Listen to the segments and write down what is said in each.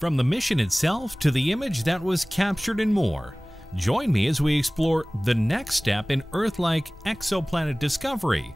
From the mission itself to the image that was captured and more. Join me as we explore the next step in Earth-like exoplanet discovery,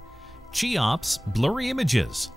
Cheops Blurry Images.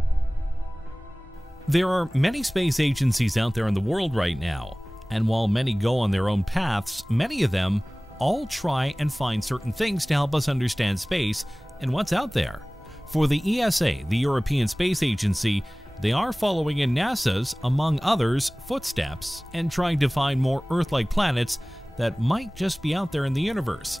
There are many space agencies out there in the world right now, and while many go on their own paths, many of them all try and find certain things to help us understand space and what's out there. For the ESA, the European Space Agency, they are following in NASA's, among others, footsteps and trying to find more Earth-like planets that might just be out there in the universe.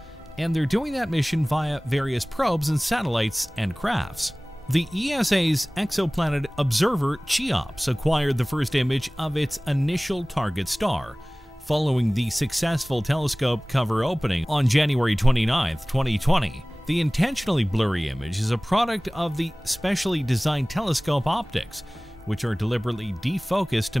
And they're doing that mission via various probes and satellites and crafts. The ESA's exoplanet observer Cheops acquired the first image of its initial target star, following the successful telescope cover opening on January 29, 2020. The intentionally blurry image is a product of the specially designed telescope optics, which are deliberately defocused to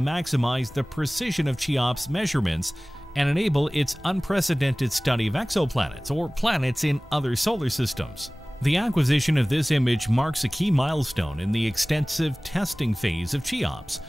maximize the precision of Cheops' measurements and enable its unprecedented study of exoplanets or planets in other solar systems. The acquisition of this image marks a key milestone in the extensive testing phase of Cheops,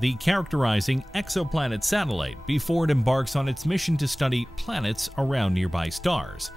the characterizing exoplanet satellite before it embarks on its mission to study planets around nearby stars.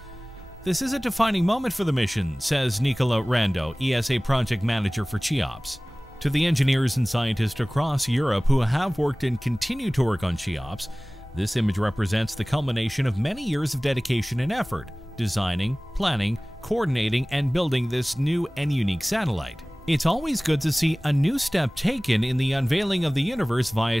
This is a defining moment for the mission, says Nicola Rando, ESA project manager for Cheops. To the engineers and scientists across Europe who have worked and continue to work on Cheops, this image represents the culmination of many years of dedication and effort, designing, planning, coordinating, and building this new and unique satellite. It's always good to see a new step taken in the unveiling of the universe via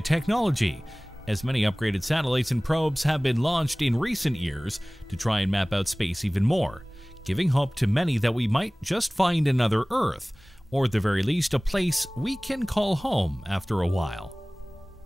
technology, as many upgraded satellites and probes have been launched in recent years to try and map out space even more, giving hope to many that we might just find another Earth, or at the very least a place we can call home after a while.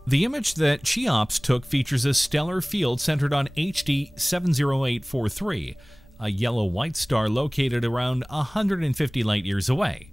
The image that Cheops took features a stellar field centered on HD 70843, a yellow-white star located around 150 light-years away.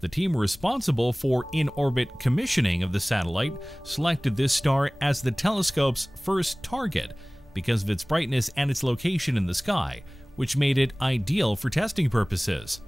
The team responsible for in-orbit commissioning of the satellite selected this star as the telescope's first target because of its brightness and its location in the sky, which made it ideal for testing purposes.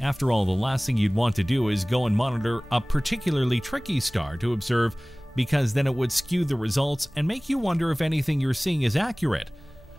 After all, the last thing you'd want to do is go and monitor a particularly tricky star to observe because then it would skew the results and make you wonder if anything you're seeing is accurate.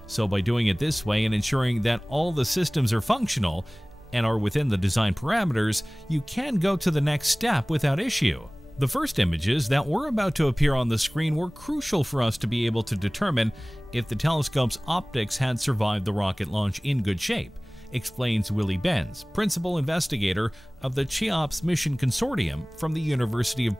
So by doing it this way and ensuring that all the systems are functional and are within the design parameters, you can go to the next step without issue. The first images that were about to appear on the screen were crucial for us to be able to determine if the telescope's optics had survived the rocket launch in good shape, explains Willy Benz, principal investigator of the Cheops Mission Consortium from the University of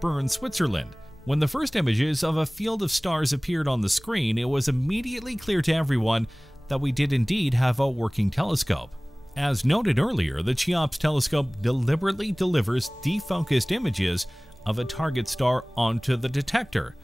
Bern, Switzerland. When the first images of a field of stars appeared on the screen, it was immediately clear to everyone that we did indeed have a working telescope. As noted earlier, the Cheops telescope deliberately delivers defocused images of a target star onto the detector,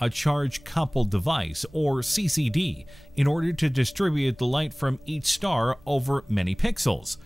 a charge coupled device or CCD, in order to distribute the light from each star over many pixels.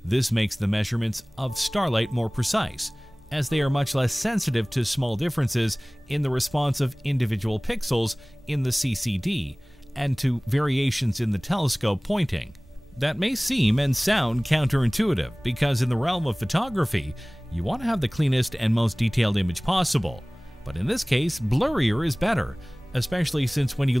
This makes the measurements of starlight more precise, as they are much less sensitive to small differences in the response of individual pixels in the CCD and to variations in the telescope pointing. That may seem and sound counterintuitive because in the realm of photography, you want to have the cleanest and most detailed image possible. But in this case, blurrier is better, especially since when you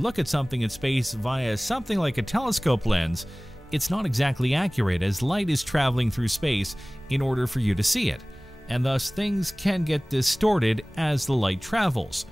look at something in space via something like a telescope lens, it's not exactly accurate as light is traveling through space in order for you to see it and thus things can get distorted as the light travels.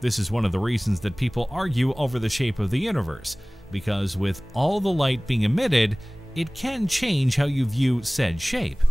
This is one of the reasons that people argue over the shape of the universe, because with all the light being emitted, it can change how you view said shape.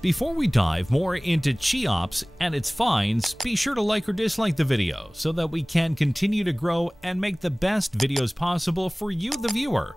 Before we dive more into Cheops and its finds, be sure to like or dislike the video so that we can continue to grow and make the best videos possible for you the viewer.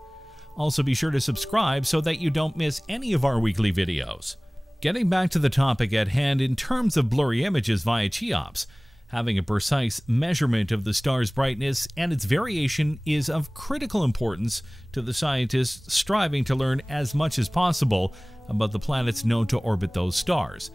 Also be sure to subscribe so that you don't miss any of our weekly videos. Getting back to the topic at hand in terms of blurry images via Cheops, having a precise measurement of the star's brightness and its variation is of critical importance to the scientists striving to learn as much as possible about the planets known to orbit those stars.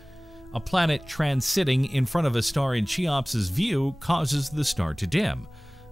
A planet transiting in front of a star in Cheops' view causes the star to dim,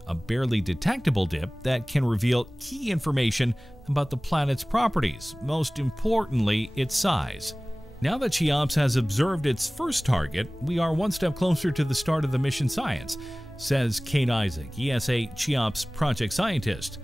a barely detectable dip that can reveal key information about the planet's properties, most importantly its size. Now that Cheops has observed its first target, we are one step closer to the start of the mission science, says Kate Isaak, ESA Cheops project scientist.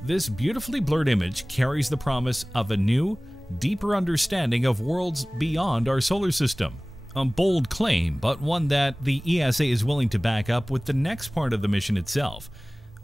This beautifully blurred image carries the promise of a new, deeper understanding of worlds beyond our solar system. A bold claim, but one that the ESA is willing to back up with the next part of the mission itself.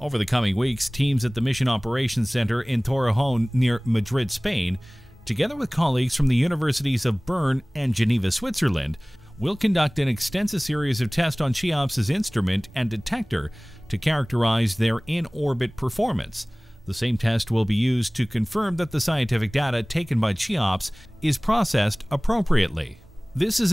Over the coming weeks, teams at the Mission Operations Center in Torrejon near Madrid, Spain, together with colleagues from the universities of Bern and Geneva, Switzerland, will conduct an extensive series of tests on Cheops' instrument and detector to characterize their in-orbit performance. The same test will be used to confirm that the scientific data taken by Cheops is processed appropriately. This is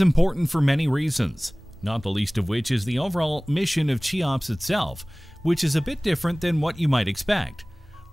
important for many reasons, not the least of which is the overall mission of Cheops itself, which is a bit different than what you might expect.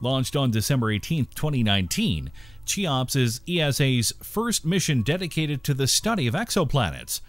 Launched on December 18, 2019, Cheops is ESA's first mission dedicated to the study of exoplanets.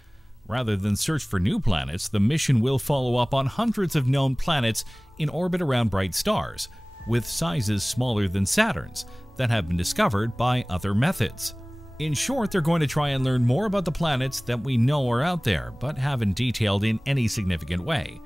Rather than search for new planets, the mission will follow up on hundreds of known planets in orbit around bright stars, with sizes smaller than Saturn's, that have been discovered by other methods. In short, they're going to try and learn more about the planets that we know are out there, but haven't detailed in any significant way.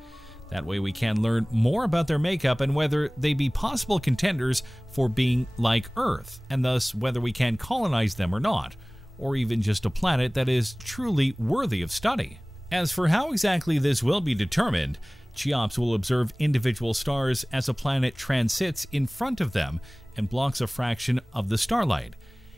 That way we can learn more about their makeup and whether they be possible contenders for being like Earth, and thus whether we can colonize them or not, or even just a planet that is truly worthy of study. As for how exactly this will be determined, Cheops will observe individual stars as a planet transits in front of them and blocks a fraction of the starlight,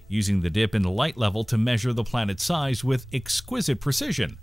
using the dip in the light level to measure the planet's size with exquisite precision.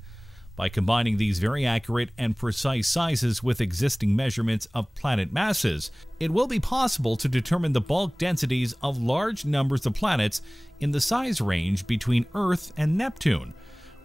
By combining these very accurate and precise sizes with existing measurements of planet masses, it will be possible to determine the bulk densities of large numbers of planets in the size range between Earth and Neptune,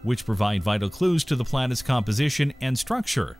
which provide vital clues to the planet's composition and structure.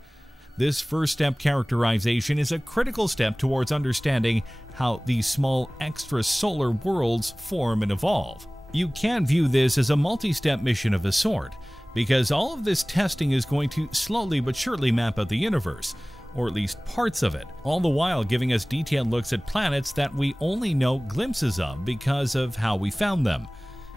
This first step characterization is a critical step towards understanding how these small extrasolar worlds form and evolve. You can view this as a multi-step mission of a sort, because all of this testing is going to slowly but surely map out the universe, or at least parts of it, all the while giving us detailed looks at planets that we only know glimpses of because of how we found them.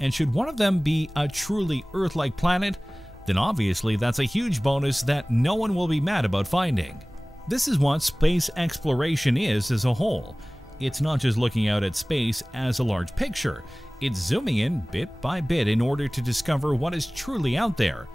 And should one of them be a truly Earth-like planet, then obviously that's a huge bonus that no one will be mad about finding. This is what space exploration is as a whole. It's not just looking out at space as a large picture, it's zooming in bit by bit in order to discover what is truly out there,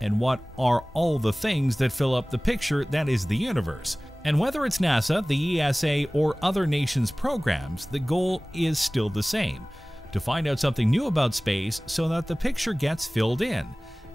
and what are all the things that fill up the picture that is the universe. And whether it's NASA, the ESA, or other nations' programs, the goal is still the same to find out something new about space so that the picture gets filled in.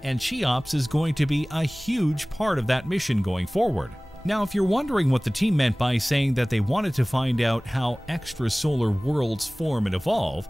And Cheops is going to be a huge part of that mission going forward. Now, if you're wondering what the team meant by saying that they wanted to find out how extrasolar worlds form and evolve,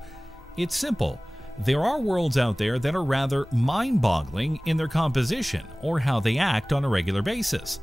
it's simple. There are worlds out there that are rather mind-boggling in their composition or how they act on a regular basis.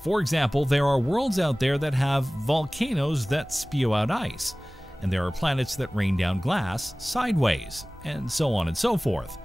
For example, there are worlds out there that have volcanoes that spew out ice, and there are planets that rain down glass sideways, and so on and so forth.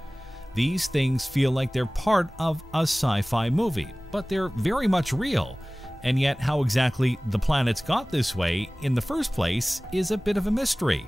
These things feel like they're part of a sci-fi movie, but they're very much real, and yet how exactly the planets got this way in the first place is a bit of a mystery.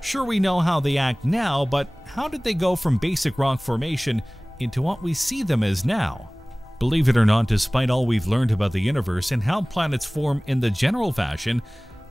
Sure, we know how they act now, but how did they go from basic rock formation into what we see them as now? Believe it or not, despite all we've learned about the universe and how planets form in the general fashion,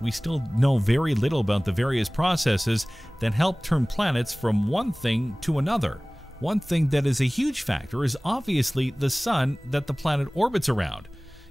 we still know very little about the various processes that help turn planets from one thing to another. One thing that is a huge factor is obviously the sun that the planet orbits around.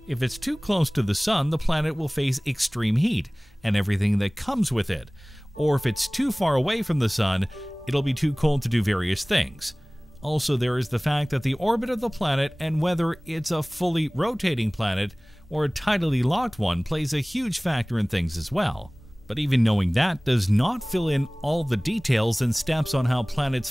If it's too close to the sun, the planet will face extreme heat and everything that comes with it or if it's too far away from the sun, it'll be too cold to do various things. Also, there is the fact that the orbit of the planet and whether it's a fully rotating planet or a tidally locked one plays a huge factor in things as well. But even knowing that does not fill in all the details and steps on how planets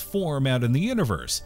form out in the universe.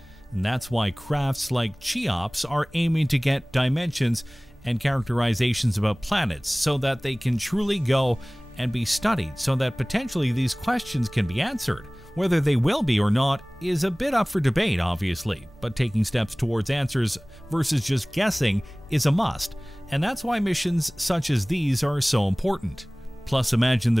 And that's why crafts like Cheops are aiming to get dimensions and characterizations about planets so that they can truly go and be studied so that potentially these questions can be answered. Whether they will be or not is a bit up for debate, obviously, but taking steps towards answers versus just guessing is a must, and that's why missions such as these are so important. Plus, imagine the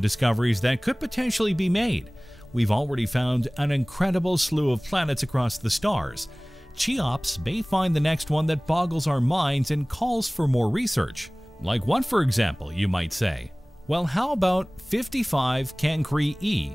discoveries that could potentially be made. We've already found an incredible slew of planets across the stars. Cheops may find the next one that boggles our minds and calls for more research. Like what, for example, you might say? Well, how about 55 Cancri E?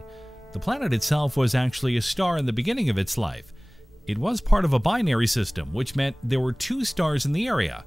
The planet itself was actually a star in the beginning of its life. It was part of a binary system, which meant there were two stars in the area.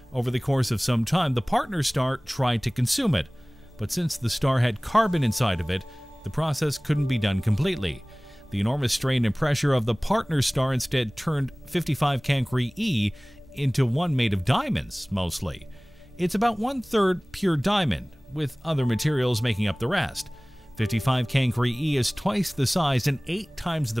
Over the course of some time, the partner star tried to consume it, but since the star had carbon inside of it, the process couldn't be done completely. The enormous strain and pressure of the partner star instead turned 55 Cancri E into one made of diamonds, mostly. It's about one third pure diamond, with other materials making up the rest. 55 Cancri E is twice the size and eight times the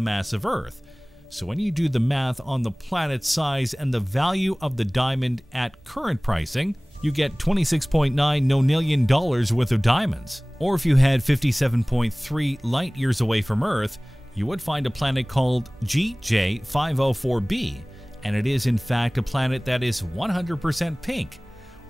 mass of Earth. So when you do the math on the planet's size and the value of the diamond at current pricing, you get $26.9 nonillion dollars worth of diamonds. Or if you had 57.3 light years away from Earth, you would find a planet called GJ504b, and it is in fact a planet that is 100% pink.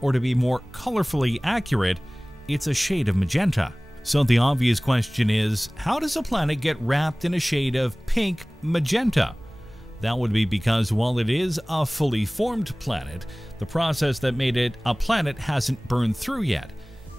Or to be more colorfully accurate, it's a shade of magenta. So the obvious question is, how does a planet get wrapped in a shade of pink magenta? That would be because while it is a fully formed planet, the process that made it a planet hasn't burned through yet,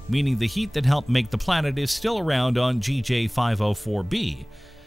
meaning the heat that helped make the planet is still around on GJ504b.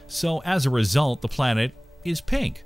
So as a result, the planet is pink.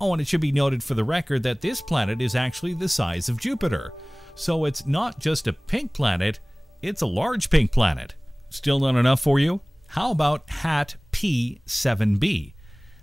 Oh, and it should be noted for the record that this planet is actually the size of Jupiter. So it's not just a pink planet, it's a large pink planet. Still not enough for you? How about HAT P7b?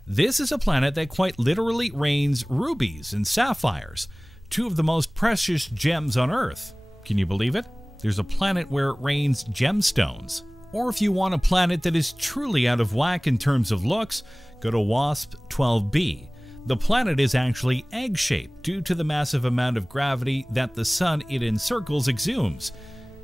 This is a planet that quite literally rains rubies and sapphires, two of the most precious gems on Earth. Can you believe it? There's a planet where it rains gemstones. Or if you want a planet that is truly out of whack in terms of looks, go to WASP 12b. The planet is actually egg shaped due to the massive amount of gravity that the sun it encircles exhumes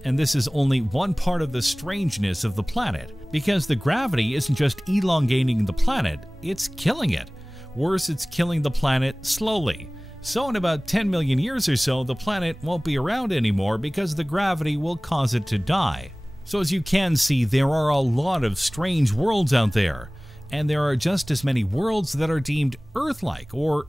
and this is only one part of the strangeness of the planet, because the gravity isn't just elongating the planet, it's killing it. Worse, it's killing the planet slowly. So in about 10 million years or so, the planet won't be around anymore because the gravity will cause it to die. So as you can see, there are a lot of strange worlds out there, and there are just as many worlds that are deemed Earth-like or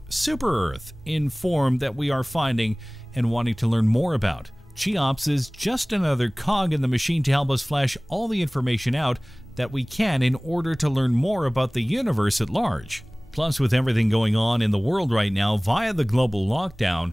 super-Earth in form that we are finding and wanting to learn more about. Cheops is just another cog in the machine to help us flesh all the information out that we can in order to learn more about the universe at large. Plus, with everything going on in the world right now via the global lockdown,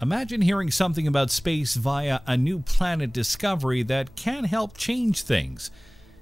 imagine hearing something about space via a new planet discovery that can help change things.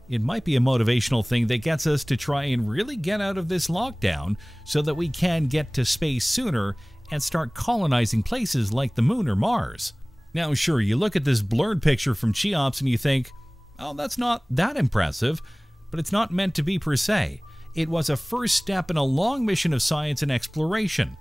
It might be a motivational thing that gets us to try and really get out of this lockdown so that we can get to space sooner and start colonizing places like the moon or Mars. Now, sure, you look at this blurred picture from Cheops and you think, oh, that's not that impressive, but it's not meant to be per se. It was a first step in a long mission of science and exploration.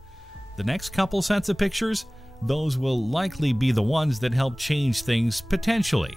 The next couple sets of pictures, those will likely be the ones that help change things potentially,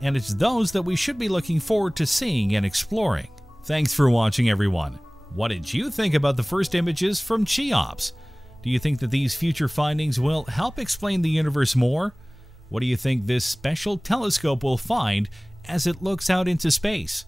and it's those that we should be looking forward to seeing and exploring. Thanks for watching, everyone. What did you think about the first images from Cheops? Do you think that these future findings will help explain the universe more? What do you think this special telescope will find as it looks out into space?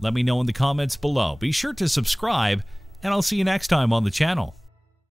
Let me know in the comments below. Be sure to subscribe, and I'll see you next time on the channel.